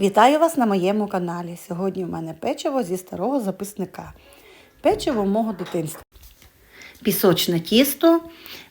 Вітаю вас на моєму каналі. Сьогодні в мене печиво зі старого записника. Печиво мого дитинства. Пісочне тісто,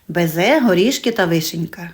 безе, горішки та вишенька.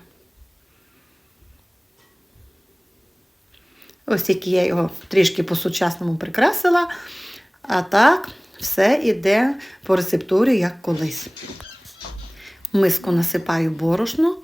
Ось тільки я його трішки по-сучасному прикрасила. А так, все йде по рецептурі, як колись. В миску насипаю борошно,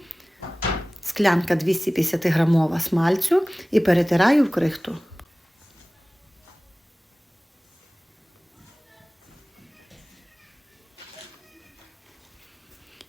склянка 250 грамова смальцю і перетираю в крихту.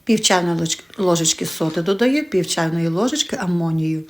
Пів чайної ложечки соди додаю, пів чайної ложечки амонію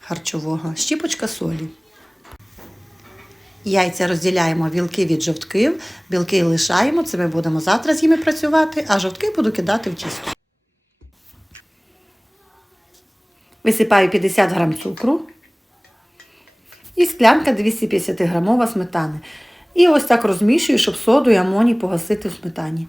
харчового, щіпочка солі. Яйця розділяємо білки від жовтків, білки лишаємо, це ми будемо завтра з ними працювати, а жовтки буду кидати в тісто. Висипаю 50 грам цукру і склянка 250 грамова сметани. І ось так розмішую, щоб соду і амоній погасити в сметані.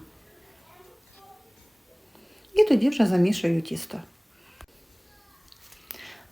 І тоді вже замішую тісто.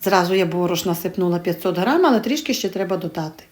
Зразу я борош насипнула 500 грам, але трішки ще треба додати.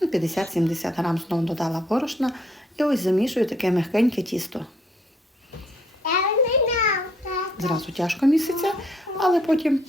Ну, 50-70 грам знову додала борошна. І ось замішую таке м'якеньке тісто. Зразу тяжко місяця, але потім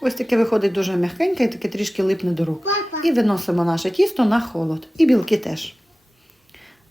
ось таке виходить дуже м'якеньке і таке трішки липне до рук. І виносимо наше тісто на холод. І білки теж.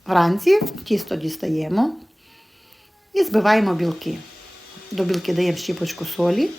Вранці тісто дістаємо і збиваємо білки. До білки даємо щіпочку солі,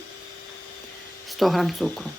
100 грам цукру.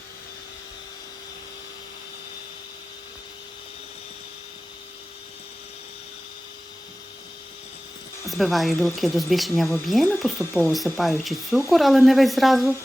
Збиваю білки до збільшення в об'ємі, поступово всипаючи цукор, але не весь зразу.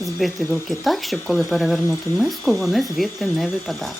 Збити білки так, щоб коли перевернути миску, вони звідти не випадали.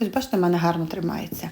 Ось бачите, в мене гарно тримається.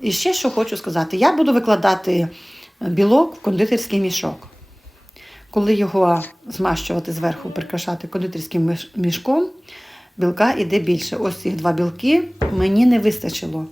І ще що хочу сказати: я буду викладати білок в кондитерський мішок. Коли його змащувати зверху, прикрашати кондитерським мішком, білка йде більше. Ось ці два білки мені не вистачило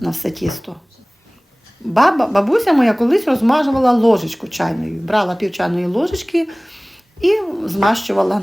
на все тісто. Баба, бабуся моя колись розмажувала ложечку чайною. Брала пів чайної ложечки і змащувала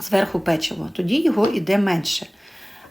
зверху печиво. Тоді його йде менше.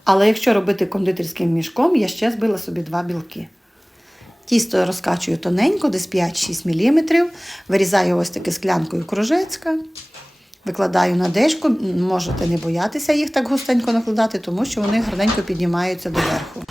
Але якщо робити кондитерським мішком, я ще збила собі два білки. Тісто розкачую тоненько, десь 5-6 мм. Вирізаю ось таки склянкою кружецька. Викладаю на дечку. Можете не боятися їх так густенько накладати, тому що вони гарненько піднімаються доверху.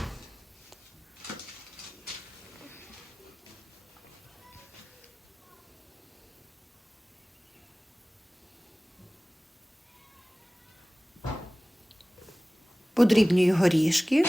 Подрібнюю горішки.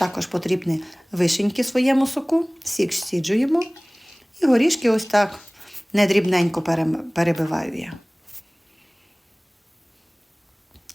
Також потрібні вишеньки своєму соку, сік сіджуємо. І горішки ось так недрібненько перебиваю я.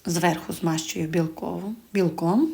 Зверху змащую білкову, білком.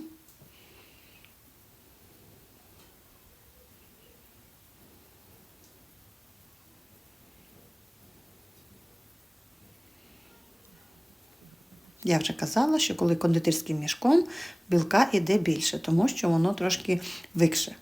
Я вже казала, що коли кондитерським мішком білка йде більше, тому що воно трошки викше.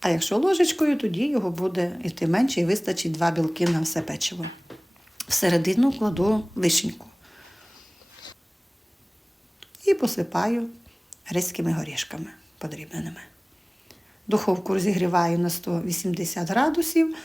А якщо ложечкою, тоді його буде йти менше і вистачить два білки на все печиво. Всередину кладу вишеньку. І посипаю грецькими горішками подрібненими. Духовку розігріваю на 180 градусів.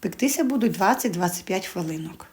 Пектися будуть 20-25 хвилинок.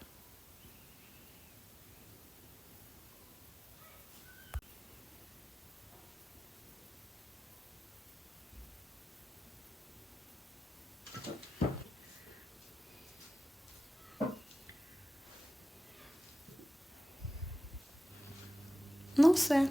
Ну все.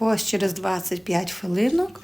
Ось через 25 хвилинок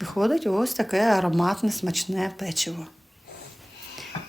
виходить ось таке ароматне, смачне печиво.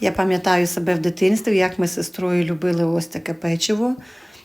Я пам'ятаю себе в дитинстві, як ми з сестрою любили ось таке печиво.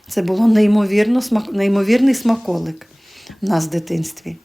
Це було неймовірно, неймовірний смаколик у нас в дитинстві.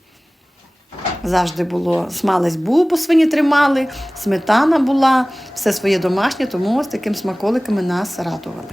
Завжди було смалець був, бо свині тримали, сметана була, все своє домашнє, тому ось таким смаколиками нас радували.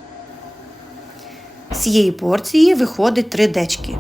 З цієї порції виходить три дечки.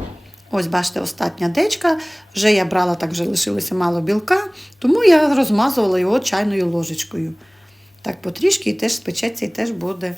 Ось, бачите, остання дечка. Вже я брала, так вже лишилося мало білка, тому я розмазувала його чайною ложечкою. Так потрішки і теж спечеться, і теж буде.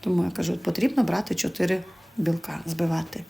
Тому я кажу, потрібно брати 4 білка, збивати.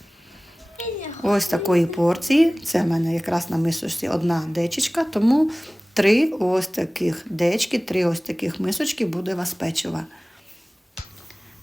Ось такої порції. Це в мене якраз на мисочці одна дечечка, тому три ось таких дечки, три ось таких мисочки буде вас печива.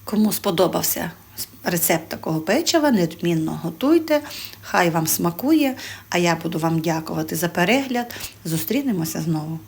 Кому сподобався рецепт такого печива, неодмінно готуйте, хай вам смакує, а я буду вам дякувати за перегляд. Зустрінемося знову.